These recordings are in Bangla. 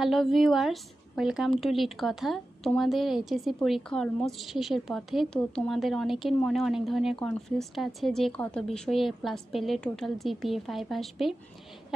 Hello viewers, welcome to lead কথা। তোমাদের এইচএসসি পরীক্ষা অলমোস্ট শেষের পথে, তো তোমাদের অনেকের মনে অনেক ধরনের কনফিউজড আছে যে কত বিষয়ে এ প্লাস পেলে টোটাল জিপিএ ফাইভ আসবে।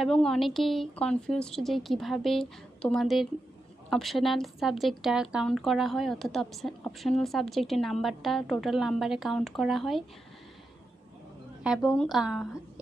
এবং অনেকেই কনফিউজড যে কীভাবে তোমাদের অপশনাল সাবজেক্টটা কাউন্ট করা হয়, অর্থাৎ অপশনাল সাবজেক্টের নাম্বারটা টোটাল নাম্বারে কাউন্ট করা হয়। এবং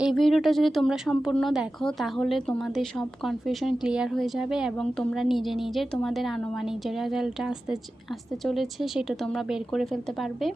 এই ভিডিওটা যদি তোমরা সম্পূর্ণ দেখো, তাহলে তোমাদের সব কনফিউশন ক্লিয়ার হয়ে যাবে এবং তোমরা নিজে নিজে তোমাদের আনুমানিক যে রেজাল্টটা আসতে আসতে চলেছে সেটা তোমরা বের করে ফেলতে পারবে।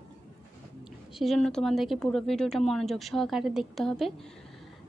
সেজন্য তোমাদেরকে পুরো ভিডিওটা মনোযোগ সহকারে দেখতে হবে।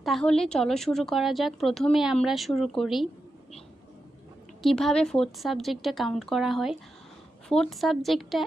তাহলে চলো শুরু করা যাক। প্রথমে আমরা শুরু করি কীভাবে ফোর্থ সাবজেক্টে কাউন্ট করা হয়। ফোর্থ সাবজেক্টটা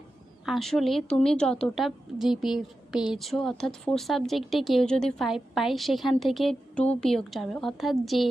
আসলে তুমি যতটা জিপিএ পেয়েছ, অর্থাৎ ফোর সাবজেক্টে কেউ যদি ফাইভ পায়, সেখান থেকে টু বিয়োগ যাবে। অর্থাৎ যে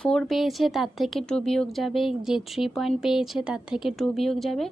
ফোর পেয়েছে, তার থেকে টু বিয়োগ যাবে। যে থ্রি পয়েন্ট পেয়েছে, তার থেকে টু বিয়োগ যাবে।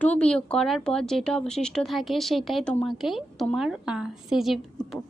টু বিয়োগ করার পর যেটা অবশিষ্ট থাকে, সেটাই তোমাকে তোমার সিজি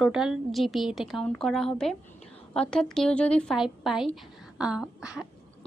টোটাল জিপিএতে কাউন্ট করা হবে। অর্থাৎ কেউ যদি ফাইভ পায়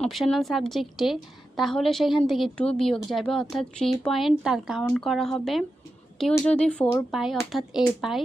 অপশনাল সাবজেক্টে তাহলে সেখান থেকে টু বিয়োগ যাবে, অর্থাৎ থ্রি পয়েন্ট তার কাউন্ট করা হবে। কেউ যদি ফোর পায়, অর্থাৎ এ পায়,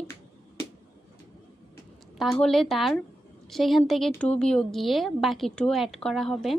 তাহলে তার সেখান থেকে টু বিয়োগ গিয়ে বাকি টু অ্যাড করা হবে।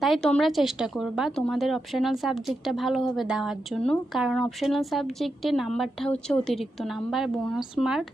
তাই তোমরা চেষ্টা করবা তোমাদের অপশনাল সাবজেক্টটা ভালোভাবে দেওয়ার জন্য, কারণ অপশনাল সাবজেক্টের নাম্বারটা হচ্ছে অতিরিক্ত নাম্বার বোনাস মার্ক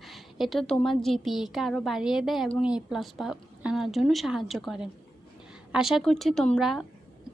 এটা তোমার জিপিএকে আরও বাড়িয়ে দেয় এবং এ প্লাস পা আনার জন্য সাহায্য করে। আশা করছি তোমরা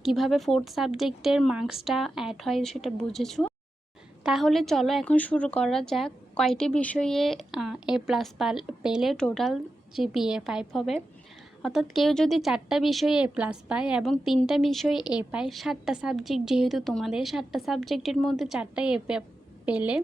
কীভাবে ফোর্থ সাবজেক্টের মার্কসটা অ্যাড হয় সেটা বুঝেছ? তাহলে চলো এখন শুরু করা যাক। কয়টি বিষয়ে এ প্লাস পেলে টোটাল জিপিএ ফাইভ হবে। অর্থাৎ কেউ যদি চারটা বিষয়ে এ প্লাস পায় এবং তিনটা বিষয়ে এ পায়, সাতটা সাবজেক্ট যেহেতু তোমাদের, সাতটা সাবজেক্টের মধ্যে চারটায় এ পেলে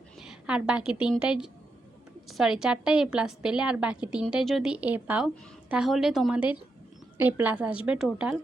আর বাকি তিনটায় সরি চারটায় এ প্লাস পেলে আর বাকি তিনটায় যদি এ পাও, তাহলে তোমাদের এ প্লাস আসবে টোটাল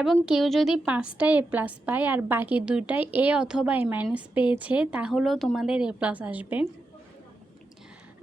এবং কেউ যদি পাঁচটা এ প্লাস পায় আর বাকি দুইটাই এ অথবা এ মাইনাস পেয়েছে, তাহলেও তোমাদের এ প্লাস আসবে।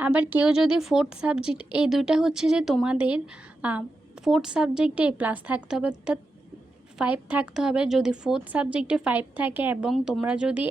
আবার কেউ যদি ফোর্থ সাবজেক্ট এই দুইটা হচ্ছে যে তোমাদের ফোর্থ সাবজেক্টে এ প্লাস থাকতে হবে, অর্থাৎ ফাইভ থাকতে হবে। যদি ফোর্থ সাবজেক্টে ফাইভ থাকে এবং তোমরা যদি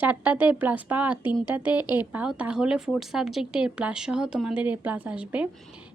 চারটাতে এ প্লাস পাও আর তিনটাতে এ পাও, তাহলে ফোর্থ সাবজেক্টে এ প্লাস সহ তোমাদের এ প্লাস আসবে।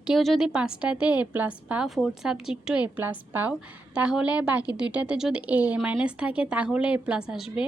কেউ যদি পাঁচটাতে এ প্লাস পাও ফোর্থ সাবজেক্টও এ প্লাস পাও, তাহলে বাকি দুইটাতে যদি এ মাইনাস থাকে, তাহলে এ প্লাস আসবে।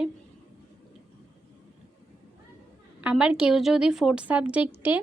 আবার কেউ যদি ফোর্থ সাবজেক্টে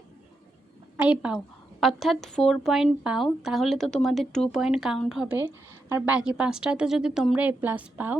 এ পাও, অর্থাৎ ফোর পয়েন্ট পাও, তাহলে তো তোমাদের টু পয়েন্ট কাউন্ট হবে। আর বাকি পাঁচটাতে যদি তোমরা এ প্লাস পাও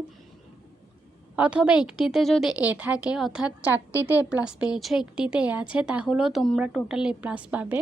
অথবা একটিতে যদি এ থাকে, অর্থাৎ চারটিতে এ প্লাস পেয়েছ, একটিতে এ আছে, তাহলেও তোমরা টোটাল এ প্লাস পাবে।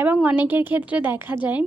এবং অনেকের ক্ষেত্রে দেখা যায়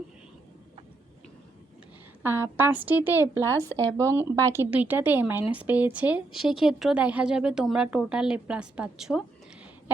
পাঁচটিতে এ প্লাস এবং বাকি দুইটাতে এ মাইনাস পেয়েছে, সেক্ষেত্রেও দেখা যাবে তোমরা টোটাল এ প্লাস পাচ্ছ।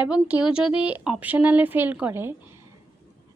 এবং কেউ যদি অপশনালে ফেল করে,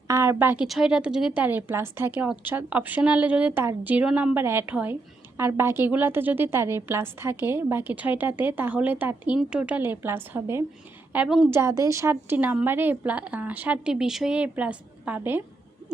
আর বাকি ছয়টাতে যদি তার এ প্লাস থাকে, অর্থাৎ অপশনালে যদি তার জিরো নাম্বার অ্যাড হয় আর বাকিগুলোতে যদি তার এ প্লাস থাকে, বাকি ছয়টাতে, তাহলে তার ইন টোটাল এ প্লাস হবে। এবং যাদের সাতটি নাম্বারে এ প্লাস ষাটটি বিষয়ে এ প্লাস পাবে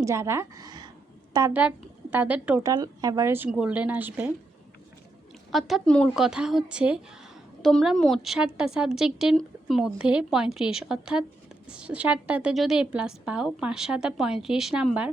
যারা, তারা, তাদের টোটাল অ্যাভারেজ গোল্ডেন আসবে। অর্থাৎ মূল কথা হচ্ছে, তোমরা মোট ষাটটা সাবজেক্টের মধ্যে পঁয়ত্রিশ, অর্থাৎ ষাটটাতে যদি এ প্লাস পাও, পাঁচ সাতে পঁয়ত্রিশ নাম্বার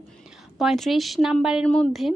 পঁয়ত্রিশ নাম্বারের মধ্যে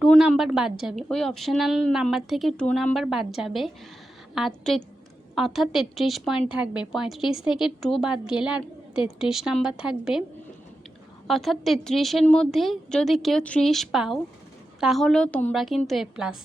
টু নাম্বার বাদ যাবে। ওই অপশনাল নাম্বার থেকে টু নাম্বার বাদ যাবে। আর অর্থাৎ তেত্রিশ পয়েন্ট থাকবে। পঁয়ত্রিশ থেকে টু বাদ গেলে আর তেত্রিশ নাম্বার থাকবে। অর্থাৎ তেত্রিশের মধ্যে যদি কেউ ত্রিশ পাও, তাহলেও তোমরা কিন্তু এ প্লাস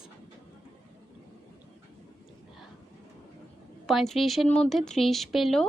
পঁয়ত্রিশের মধ্যে ত্রিশ পেলেও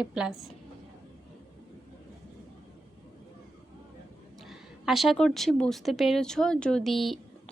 এ প্লাস আশা করছি বুঝতে পেরেছ। যদি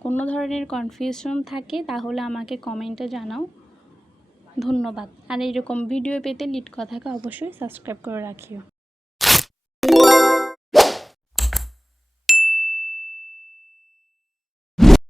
কোনো ধরনের কনফিউশন থাকে, তাহলে আমাকে কমেন্টে জানাও। ধন্যবাদ। আর এরকম ভিডিও পেতে লিট কথাকে অবশ্যই সাবস্ক্রাইব করে রাখিও।